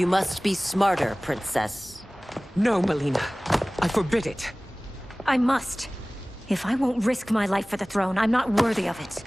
You must be smarter, Princess. No, Mileena. I forbid it. I must. If I won't risk my life for the throne, I'm not worthy of it.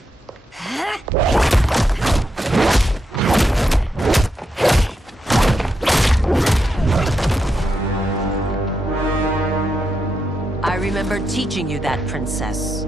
I remember teaching you that, Princess.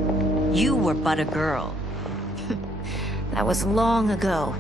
You were but a girl. That was long ago.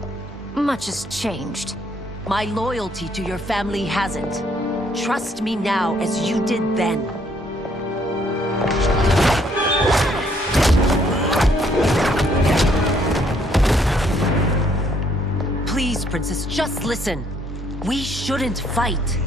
Much has changed. My loyalty to your family hasn't. Trust me now as you did then. Please, Princess, just listen. We shouldn't fight.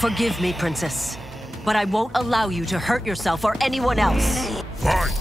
Forgive me, Princess. But I won't allow you to hurt yourself or anyone else. Fight!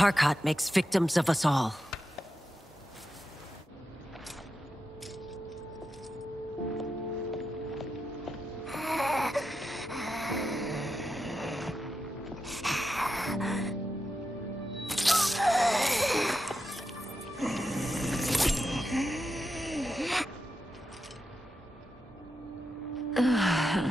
Tarkat makes victims of us all.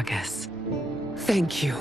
Argus. Thank you.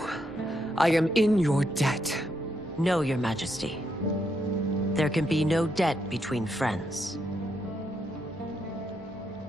I am in your debt. No, Your Majesty. There can be no debt between friends.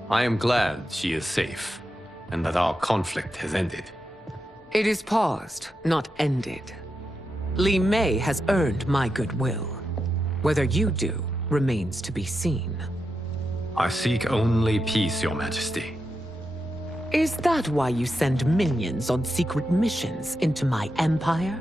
I am glad she is safe, and that our conflict has ended. It is paused, not ended. Li Mei has earned my goodwill. Whether you do remains to be seen. I seek only peace, Your Majesty. Is that why you send minions on secret missions into my empire?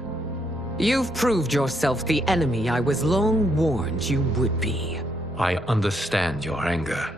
You've proved yourself the enemy I was long warned you would be. I understand your anger,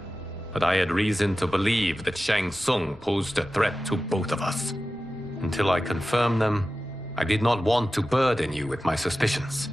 but I had reason to believe that Shang Tsung posed a threat to both of us. Until I confirmed them, I did not want to burden you with my suspicions.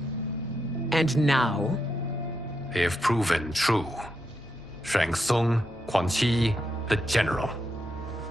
And now, They have proven true. Shang Tsung, Quan Chi, the General.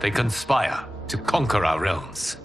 They conspire to conquer our realms.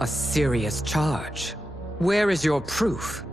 a serious charge. Where is your proof?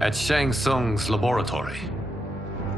At Shang Tsung's laboratory.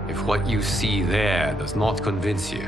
If what you see there does not convince you,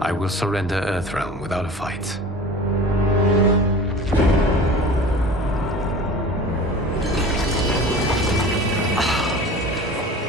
I will surrender Earthrealm without a fight.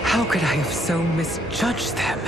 How could I have so misjudged them?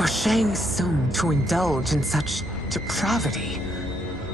For Shang Tsung to indulge in such depravity,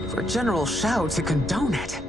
for General Shao to condone it,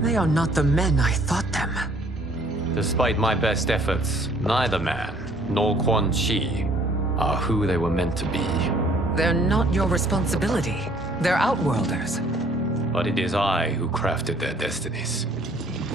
they are not the men I thought them. Despite my best efforts, neither man nor Quan Chi are who they were meant to be. They're not your responsibility. They're Outworlders. But it is I who crafted their destinies,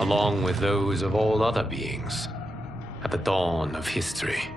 along with those of all other beings, at the dawn of history.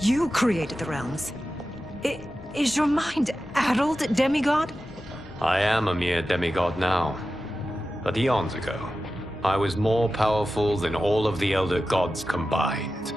You created the realms. I, is your mind addled, demigod? I am a mere demigod now. But eons ago, I was more powerful than all of the Elder Gods combined.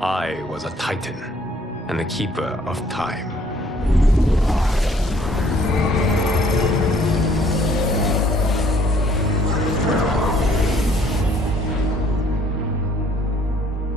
I was a Titan, and the Keeper of Time.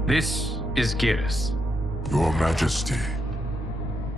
This is Geras. Your Majesty,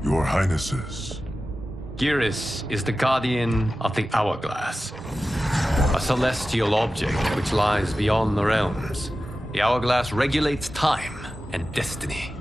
Your Highnesses, Geras is the guardian of the Hourglass, a celestial object which lies beyond the realms. The Hourglass regulates time and destiny.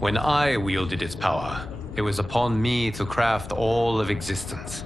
When I wielded its power, it was upon me to craft all of existence,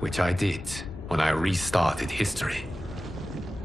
which I did when I restarted history.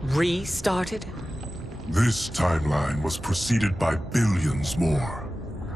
Restarted? This timeline was preceded by billions more.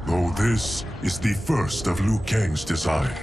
Though this is the first of Liu Kang's design,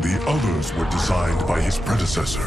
the others were designed by his predecessor.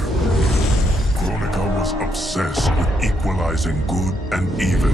Kronika was obsessed with equalizing good and evil.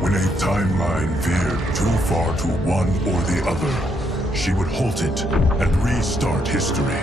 When a timeline veered too far to one or the other, she would halt it and restart history,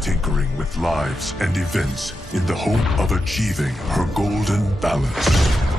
tinkering with lives and events in the hope of achieving her golden balance.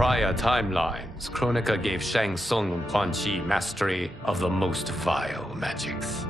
Prior timelines, Kronika gave Shang Tsung and Quan Chi mastery of the most vile magics.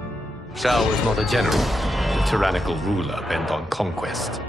Shao was not a general, a tyrannical ruler bent on conquest.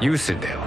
Usidel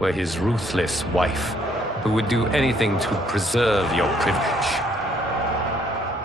were his ruthless wife, who would do anything to preserve your privilege.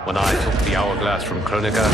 When I took the hourglass from Kronika,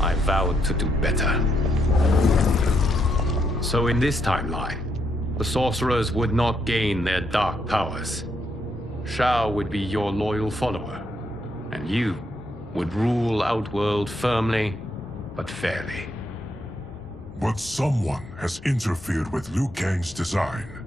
I vowed to do better. So in this timeline, the sorcerers would not gain their dark powers. Shao would be your loyal follower, and you would rule Outworld firmly but fairly. But someone has interfered with Liu Kang's design.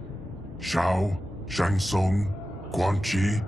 Shao, Shang Tsung, Quan Chi,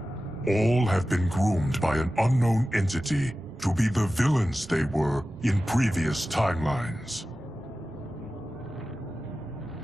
all have been groomed by an unknown entity to be the villains they were in previous timelines.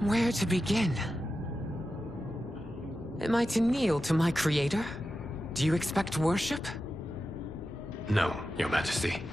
Where to begin? Am I to kneel to my creator? Do you expect worship? No, Your Majesty.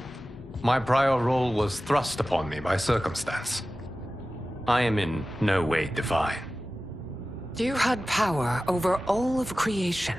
My prior role was thrust upon me by circumstance. I am in no way divine. You had power over all of creation,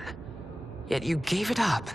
yet you gave it up.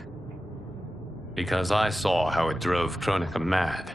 Because I saw how it drove Kronika mad.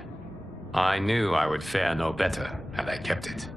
I knew I would fare no better had I kept it.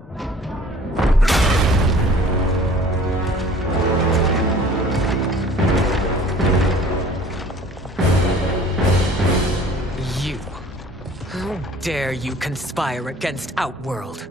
Dare you conspire against Outworld?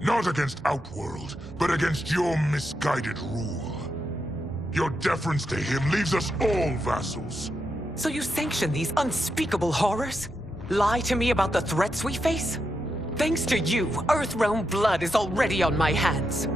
Not against Outworld, but against your misguided rule. Your deference to him leaves us all vassals. So you sanction these unspeakable horrors? Lie to me about the threats we face? Thanks to you, Earthrealm blood is already on my hands.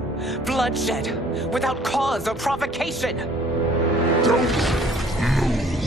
Bloodshed, without cause or provocation. Don't move.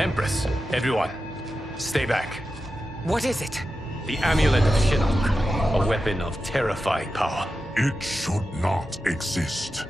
Empress, everyone, stay back. What is it? The Amulet of Shinnok, a weapon of terrifying power. It should not exist.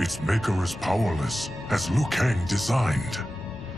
Its maker is powerless, as Liu Kang designed.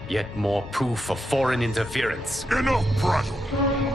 Yet more proof of foreign interference. Enough prattle!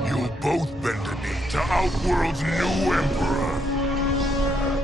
You'll both bend a knee to Outworld's new emperor.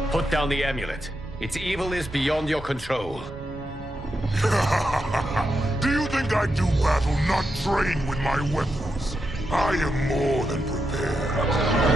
Put down the amulet. Its evil is beyond your control. Do you think I do battle not trained with my weapons? I am more than prepared.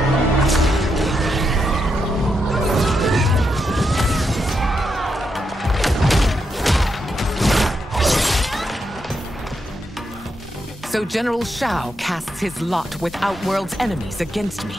So General Shao casts his lot with Outworld's enemies against me.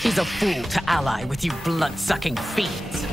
He's a fool to ally with you blood-sucking fiends.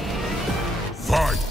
Fight!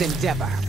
Endeavor.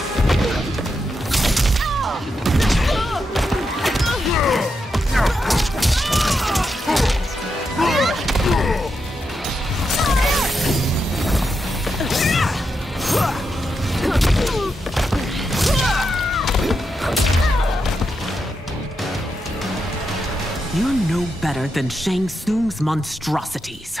Than Shang Tsung's monstrosities.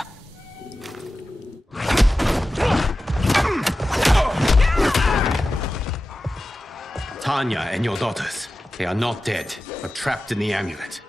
Tanya and your daughters, they are not dead, but trapped in the amulet.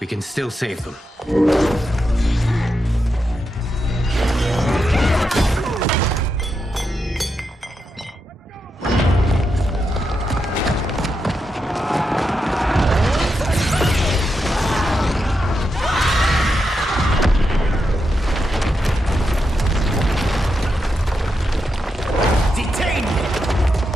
We can still save them.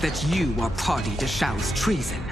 That you are party to Shao's treason.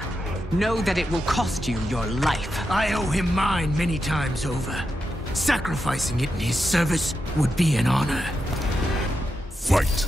Know that it will cost you your life. I owe him mine many times over. Sacrificing it in his service would be an honor. Fight!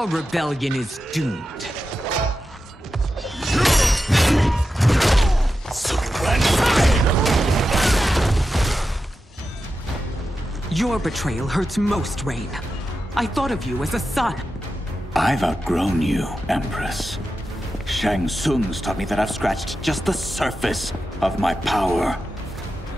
Your rebellion is doomed. Your betrayal hurts most, Rain. I thought of you as a son. I've outgrown you, Empress. Shang Tsung's taught me that I've scratched just the surface of my power.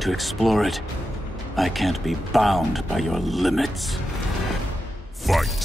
To explore it, I can't be bound by your limits. Fight!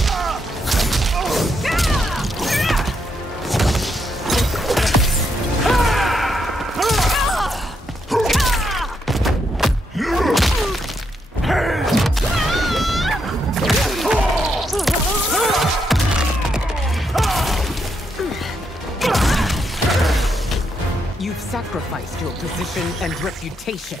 Position and reputation.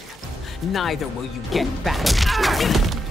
Neither will you get back.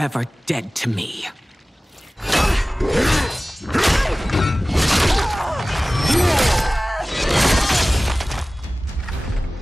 Forever dead to me.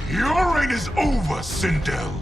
Your reign is over, Sindel.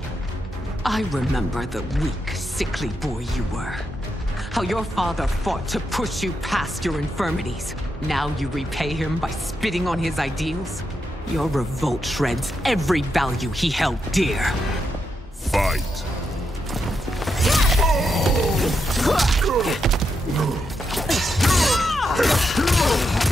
I remember the weak, sickly boy you were. How your father fought to push you past your infirmities. Now you repay him by spitting on his ideals? Your revolt shreds every value he held dear. Fight. You've forsaken both me and the Empire. Your family name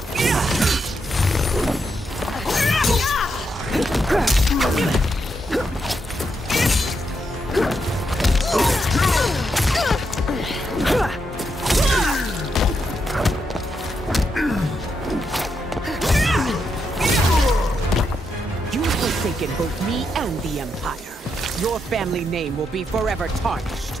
will be forever tarnished.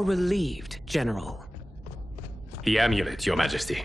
Are relieved, General. The amulet, Your Majesty.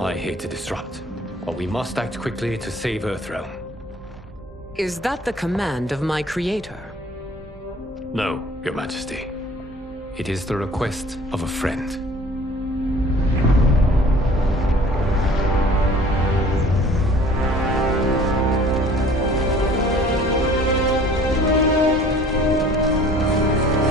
I hate to disrupt, but we must act quickly to save Earthrealm. Is that the command of my creator? No, Your Majesty. It is the request of a friend.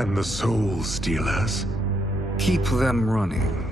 and the Soul Stealers. Keep them running.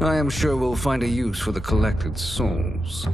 I am sure we'll find a use for the collected souls.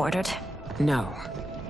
ordered? No.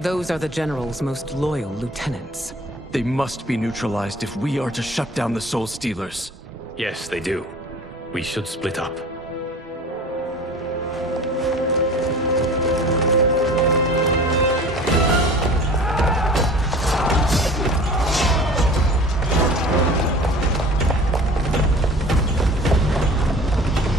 Those are the General's most loyal lieutenants. They must be neutralized if we are to shut down the Soul Stealers. Yes, they do. We should split up.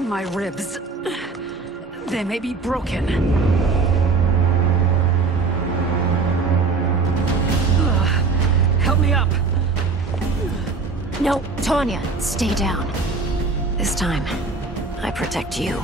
My ribs. They may be broken. Ugh. Help me up. No, Tanya, stay down. This time, I protect you.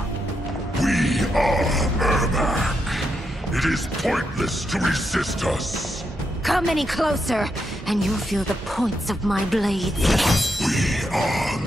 We are Ermac. It is pointless to resist us. Come any closer, and you'll feel the points of my blades. We are are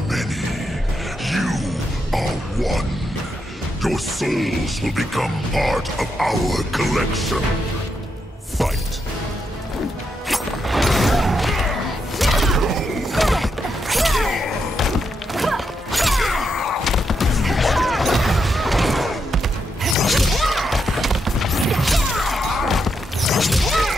one. Your souls will become part of our collection.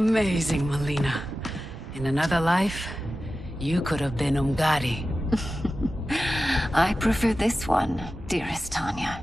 Amazing, Mileena. In another life, you could have been Umgadi. I prefer this one, dearest Tanya.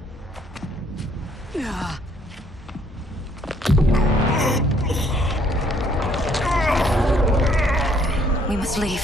We must leave.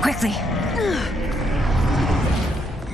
Quickly.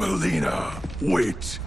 Mileena, wait.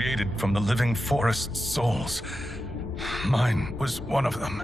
Created from the living forest's souls. Mine was one of them.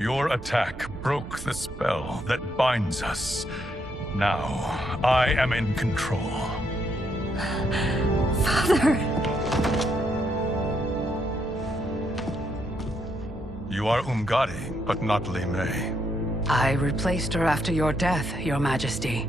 Your attack broke the spell that binds us. Now, I am in control. Father! You are Umgadi, but not Li Mei. I replaced her after your death, Your Majesty.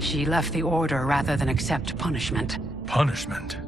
She left the Order rather than accept punishment. Punishment?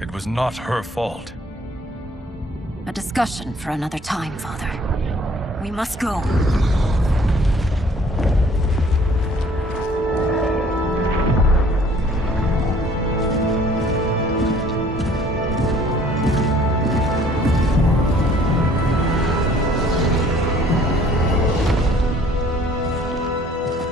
It was not her fault. A discussion for another time, Father. We must go.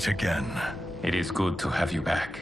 Meet again. It is good to have you back.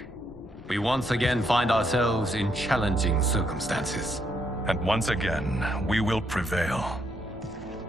We once again find ourselves in challenging circumstances. And once again, we will prevail.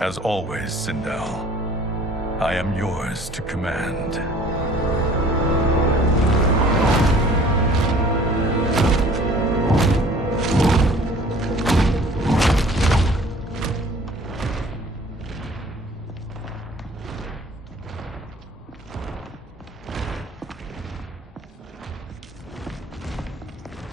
As always, Sindel, I am yours to command.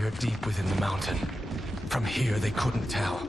We are deep within the mountain. From here, they couldn't tell.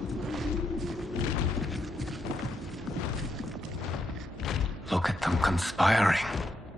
Look at them conspiring.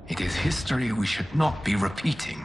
It is history we should not be repeating.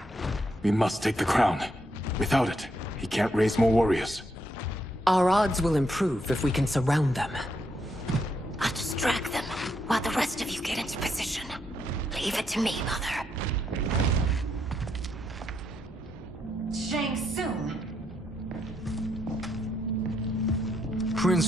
We must take the crown. Without it, he can't raise more warriors. Our odds will improve if we can surround them. I'll distract them while the rest of you get into position. Leave it to me, Mother.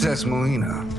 Princess Mileena.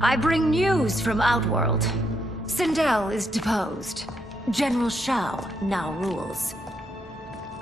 I bring news from Outworld. Sindel is deposed. General Shao now rules.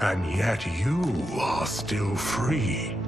And yet you are still free.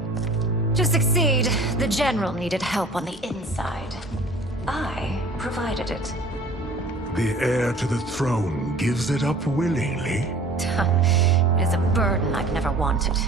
To succeed, the General needed help on the inside. I provided it. The heir to the throne gives it up willingly. it is a burden I've never wanted.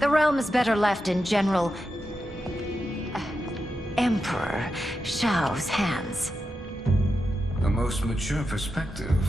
The realm is better left in General... uh, Emperor Shao's hands. A most mature perspective.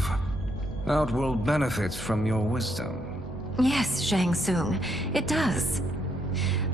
Outworld benefits from your wisdom. Yes, Shang Tsung, it does.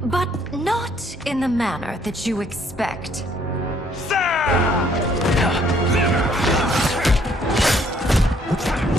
But not in the manner that you expect. A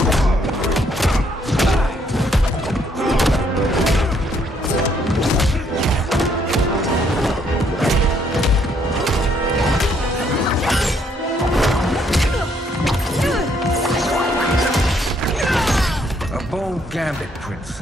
Princess.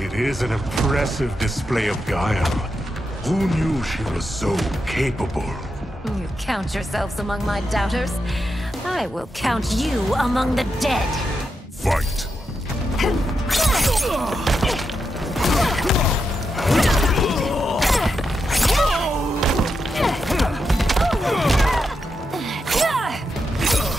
It is an impressive display of guile. Who knew she was so capable? You count yourselves among my doubters. I will count you among the dead. Fight!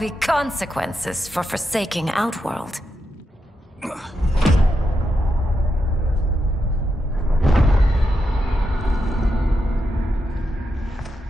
Be consequences for forsaking Outworld.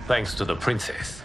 Thanks to the princess,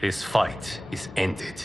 this fight is ended.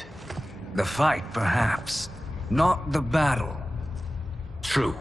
The fight, perhaps. Not the battle. True.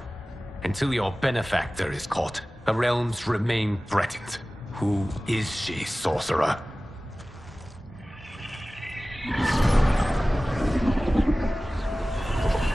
Until your benefactor is caught, the realms remain threatened. Who is she, sorcerer?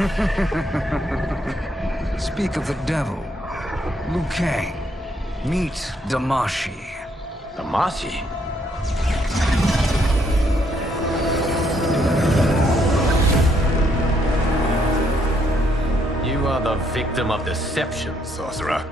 Speak of the devil. Liu Kang. Meet Damashi. Damashi? You are the victim of deception, sorcerer.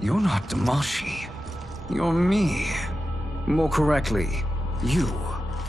You're not Damashi. You're me. More correctly, you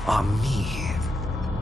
are me.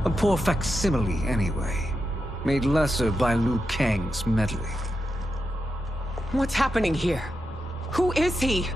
A poor facsimile, anyway. Made lesser by Liu Kang's meddling. What's happening here? Who is he?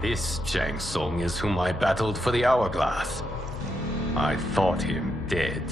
This Shang Tsung is whom I battled for the Hourglass. I thought him dead.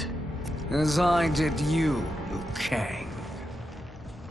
As I did you, Liu Kang.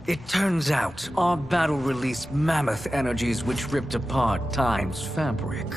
It turns out our battle released mammoth energies which ripped apart time's fabric.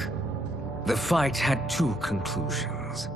The fight had two conclusions.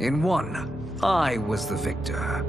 In one, I was the victor.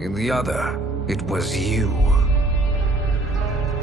In the other, it was you.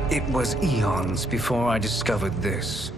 It was eons before I discovered this.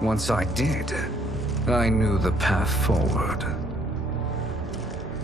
Once I did, I knew the path forward.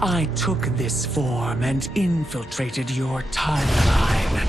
I took this form and infiltrated your timeline.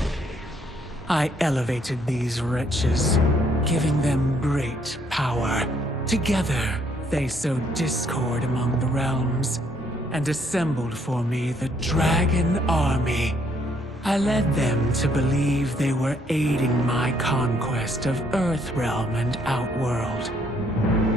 I elevated these wretches, giving them great power. Together, they sowed discord among the realms and assembled for me the Dragon Army. I led them to believe they were aiding my conquest of Earthrealm and Outworld.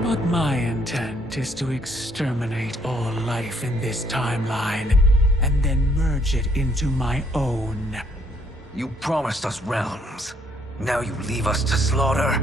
But my intent is to exterminate all life in this timeline, and then merge it into my own. You promised us realms. Now you leave us to slaughter?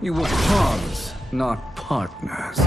You were pawns, not partners.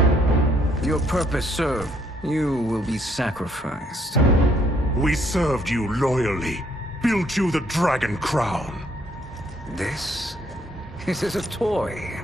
Your purpose served, you will be sacrificed. We served you loyally, built you the Dragon Crown. This? This is a toy.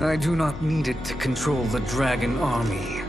I do not need it to control the Dragon Army.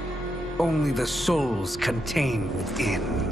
Only the souls contained within.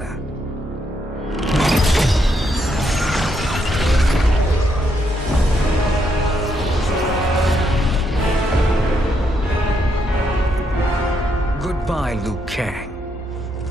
Kang.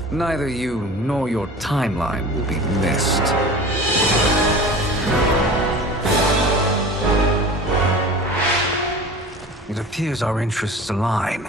Neither you nor your timeline will be missed. It appears our interests align.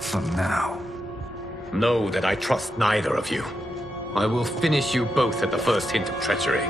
For now. Know that I trust neither of you. I will finish you both at the first hint of treachery.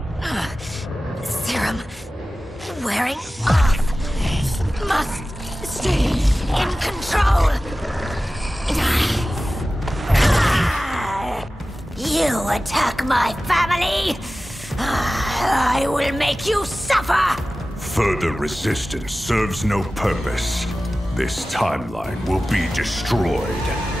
Further resistance serves no purpose. This timeline will be destroyed.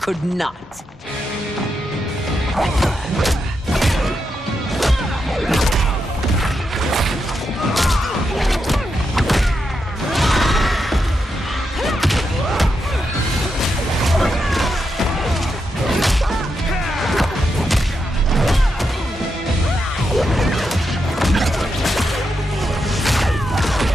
Could not.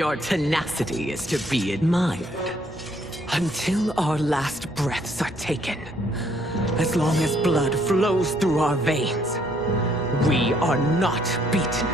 Your tenacity is to be admired. Until our last breaths are taken. As long as blood flows through our veins, we are not beaten.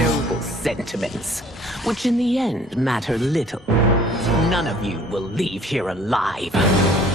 Noble sentiments, which in the end matter little. None of you will leave here alive.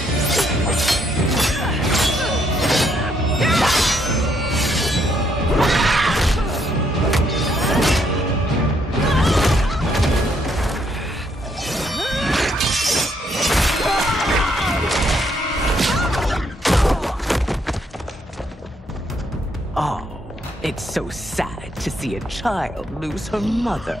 Child lose her mother.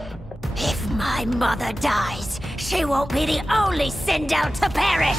If my mother dies, she won't be the only Sindel to perish!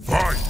Fight!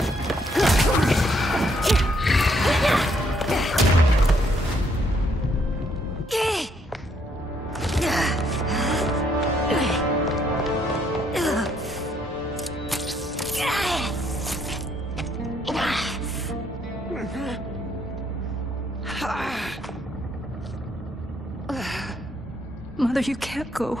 Mother, you can't go.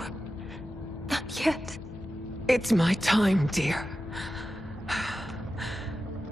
Not yet. It's my time, dear.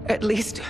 At least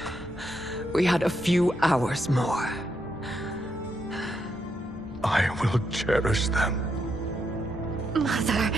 we had a few hours more. I will cherish them. Mother.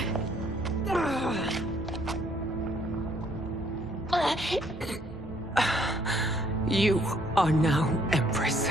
You are now Empress.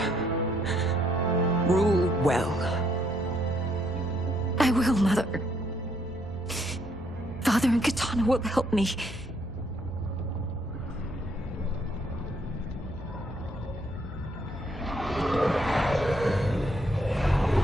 Rule well. Will help me.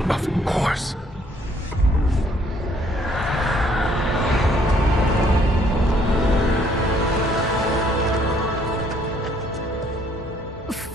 Of course.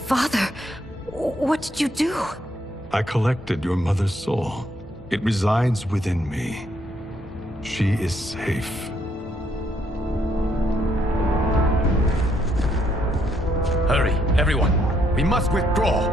Father, what did you do? I collected your mother's soul It resides within me. She is safe. Everyone. We must withdraw.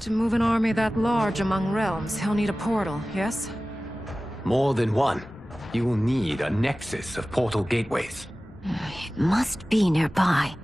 To move an army that large among realms, he'll need a portal, yes? More than one. You will need a nexus of portal gateways. It must be nearby.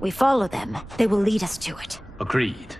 We follow them. They will lead us to it. Agreed.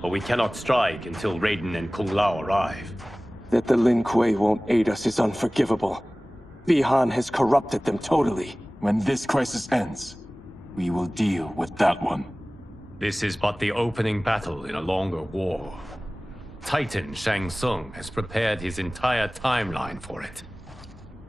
But we cannot strike until Raiden and Kung Lao arrive. That the Lin Kuei won't aid us is unforgivable. Bi-Han has corrupted them totally. When this crisis ends, we will deal with that one. This is but the opening battle in a longer war. Titan Shang Tsung has prepared his entire timeline for it.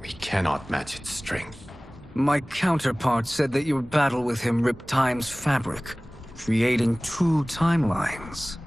We cannot match its strength. My counterpart said that your battle with him ripped time's fabric, creating two timelines.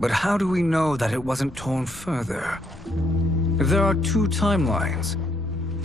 But how do we know that it wasn't torn further? If there are two timelines,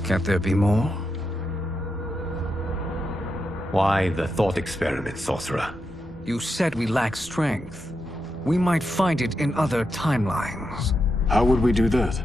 can't there be more? Why the thought experiment, Sorcerer? You said we lack strength. We might find it in other timelines. How would we do that?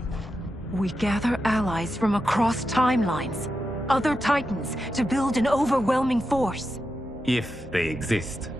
We gather allies from across timelines, other titans, to build an overwhelming force. If they exist.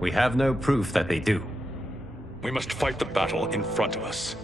We have no proof that they do. We must fight the battle in front of us.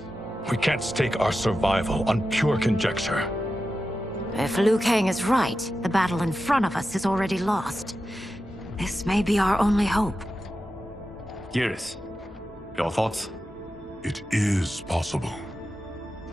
We can't stake our survival on pure conjecture. If Liu Kang is right, the battle in front of us is already lost. This may be our only hope. Geras, your thoughts? It is possible.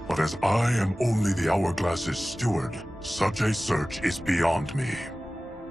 But as I am only the Hourglass's steward, such a search is beyond me.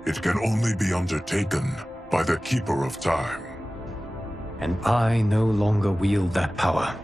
It can only be undertaken by the Keeper of Time. And I no longer wield that power.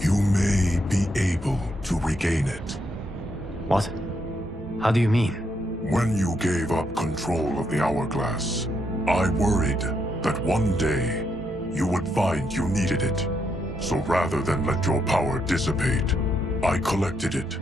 You may be able to regain it. What? How do you mean? When you gave up control of the Hourglass, I worried that one day you would find you needed it. So rather than let your power dissipate, I collected it.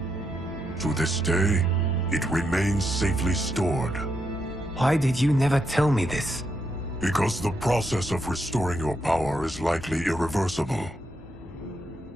To this day, it remains safely stored. Why did you never tell me this? Because the process of restoring your power is likely irreversible.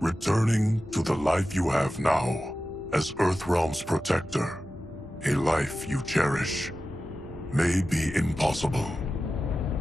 Returning to the life you have now, as Earthrealm's protector, a life you cherish, may be impossible.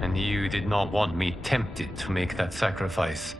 And you did not want me tempted to make that sacrifice,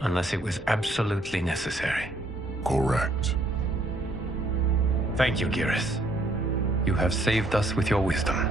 unless it was absolutely necessary. Correct. Thank you, Geras. You have saved us with your wisdom.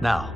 Now,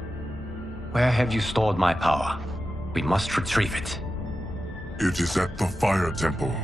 where have you stored my power? We must retrieve it. It is at the Fire Temple,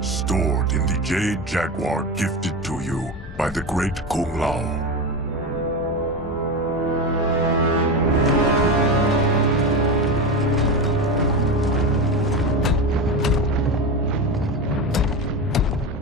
stored in the Jade Jaguar gifted to you by the great Kung Lao.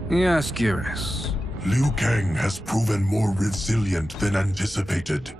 Yes, Geras. Liu Kang has proven more resilient than anticipated.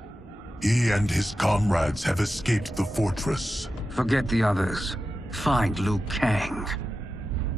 He and his comrades have escaped the fortress. Forget the others. Find Liu Kang.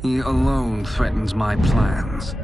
He alone threatens my plans.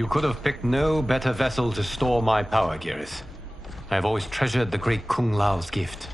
You could have picked no better vessel to store my power, Geras. I have always treasured the great Kung Lao's gift.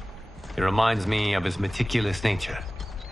It reminds me of his meticulous nature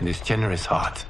and his generous heart.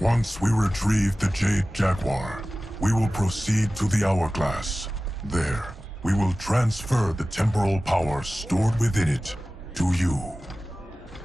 Once we retrieve the Jade Jaguar, we will proceed to the Hourglass. There, we will transfer the temporal power stored within it to you.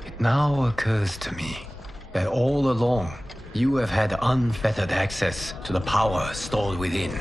It now occurs to me that all along, you have had unfettered access to the power stored within.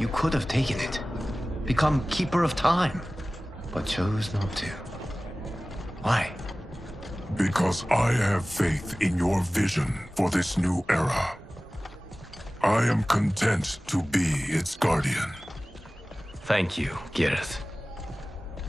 You could have taken it, become Keeper of Time, but chose not to. Why? Because I have faith in your vision for this new era. I am content to be its guardian. Thank you, Geras.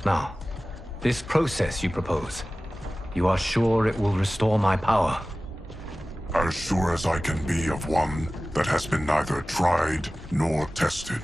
Now, this process you propose, You are sure it will restore my power? As sure as I can be of one that has been neither tried nor tested.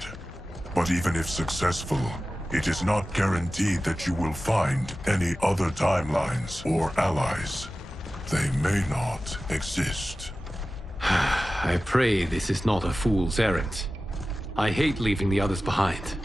But even if successful, it is not guaranteed that you will find any other timelines or allies. They may not exist. I pray this is not a fool's errand. I hate leaving the others behind.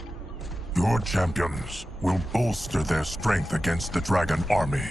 Your champions will bolster their strength against the Dragon Army.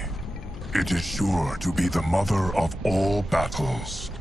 It is sure to be the mother of all battles.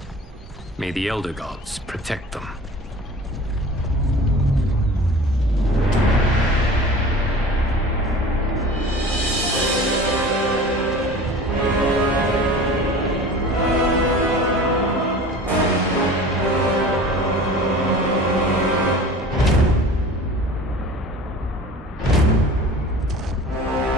May the Elder Gods protect them.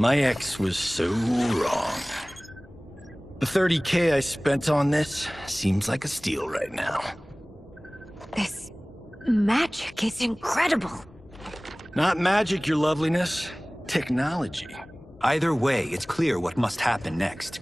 My ex was so wrong. The 30k I spent on this seems like a steal right now. This magic is incredible. Not magic, your loveliness. Technology. Either way, it's clear what must happen next.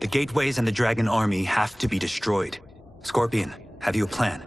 The gateways and the Dragon Army have to be destroyed. Scorpion, have you a plan?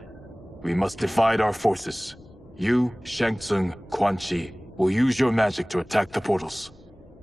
We must divide our forces. You, Shang Tsung, Quan Chi, will use your magic to attack the portals.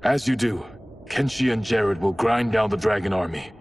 As you do, Kenshi and Jared will grind down the Dragon Army.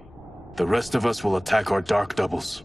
The rest of us will attack our Dark Doubles.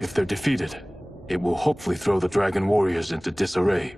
If they're defeated, it will hopefully throw the Dragon Warriors into disarray.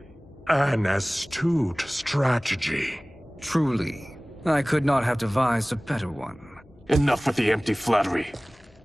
An astute strategy. Truly, I could not have devised a better one. Enough with the empty flattery.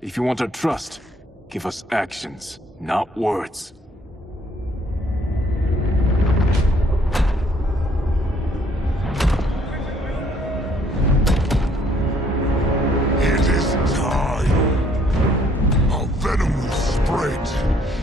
If you want our trust, give us actions, not words.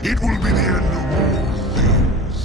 It will be the end of all things.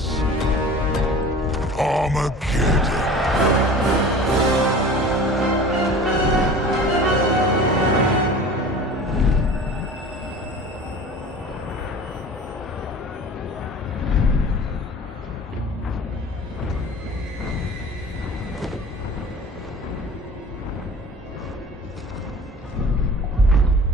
Armageddon.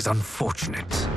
Is unfortunate.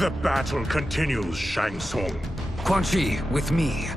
The battle continues, Shang Tsung. Quan Chi, with me.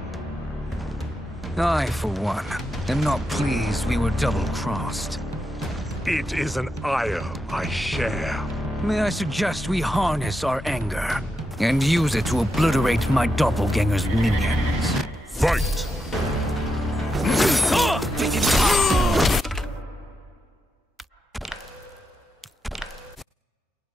I, for one, am not pleased we were double-crossed. It is an ire I share. May I suggest we harness our anger and use it to obliterate my doppelganger's minions? Fight!